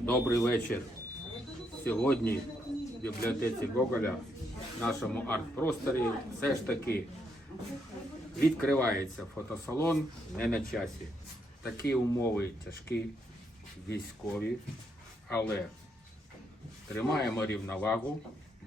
Добрий вечір. Сьогодні в бібліотеці Гоголя, в нашому арт-просторі, все ж таки відкривається фотосалон не на часі. Такі умови тяжкі, військові, але тримаємо рівновагу,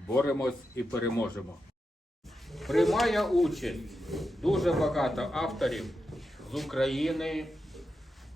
боремось і переможемо. Приймає участь дуже багато авторів з України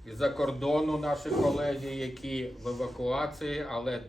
і за кордону наші колеги, які в евакуації, але,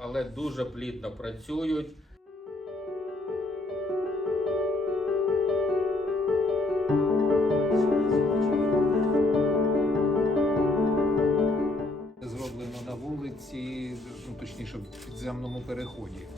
але дуже плідно працюють. Зроблено на вулиці, ну точніше в підземному переході.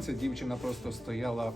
Ця дівчина просто стояла.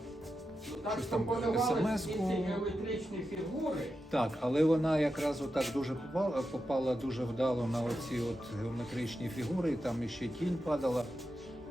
Так Щось там, ці геометричні фігури. Так, але вона якраз отак дуже попала, попала дуже вдало на оці от геометричні фігури, і там іще тінь падала.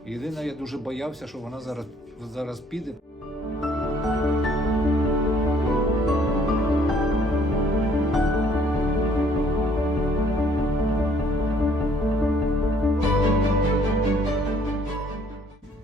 Єдине, я дуже боявся, що вона зараз, зараз піде.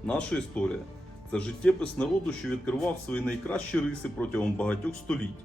Наша історія це життєпис народу, що відкривав свої найкращі риси протягом багатьох століть.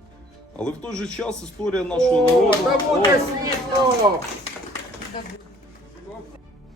Але в той же час історія нашого народу, О! світло!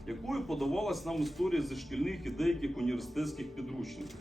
якою подавалась нам історія зі шкільних і деяких університетських підручників,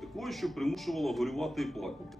такою, що примушувала горювати і плакати.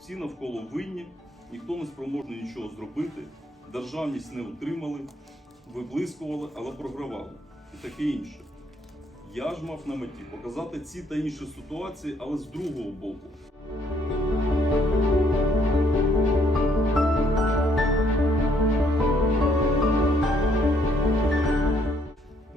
Всі навколо винні, ніхто не спроможний нічого зробити, державність не утримали, виблискували, але програвали і таке інше. Я ж мав на меті показати ці та інші ситуації, але з другого боку.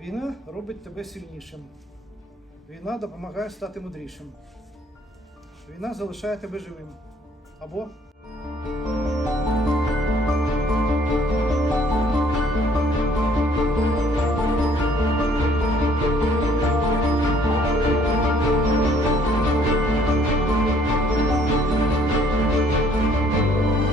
Війна робить тебе сильнішим. Війна допомагає стати мудрішим. Війна залишає тебе живим. Або